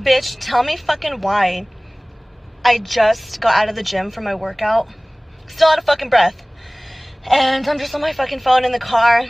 Bitch, tell me fucking why. I just got out of the gym for my workout. Still out of fucking breath. And I'm just on my fucking phone in the car.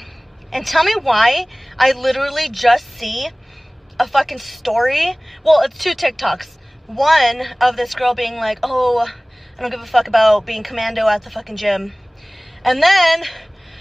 And tell me why I literally just see a fucking story. Well, it's two TikToks. One of this girl being like, oh, I don't give a fuck about being commando at the fucking gym. And then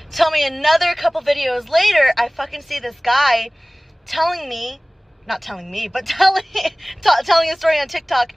tell me another couple videos later, I fucking see this guy telling me, not telling me, but telling telling a story on TikTok,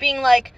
being like,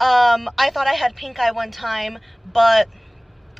um, I thought I had pink eye one time, but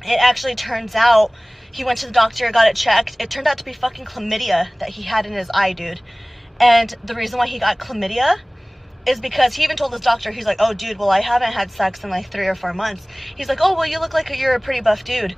it actually turns out he went to the doctor, got it checked. It turned out to be fucking chlamydia that he had in his eye, dude. And the reason why he got chlamydia is because he even told his doctor, he's like, oh, dude, well, I haven't had sex in like three or four months. He's like, oh, well, you look like you're a pretty buff dude.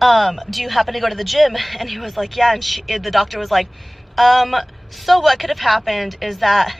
Um, do you happen to go to the gym? And he was like, yeah. And she, the doctor was like, um, so what could have happened is that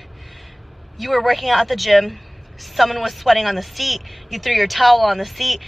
you were working out at the gym, someone was sweating on the seat, you threw your towel on the seat,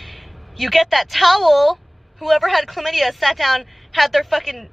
you get that towel, whoever had chlamydia sat down, had their fucking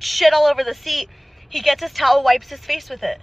shit all over the seat, he gets his towel, wipes his face with it.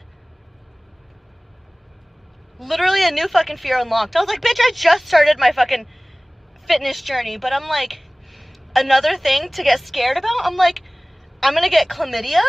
Literally a new fucking fear unlocked. I was like, bitch, I just started my fucking fitness journey, but I'm like, another thing to get scared about, I'm like, I'm gonna get chlamydia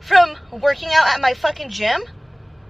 from working out at my fucking gym?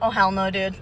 Oh, hell no, dude.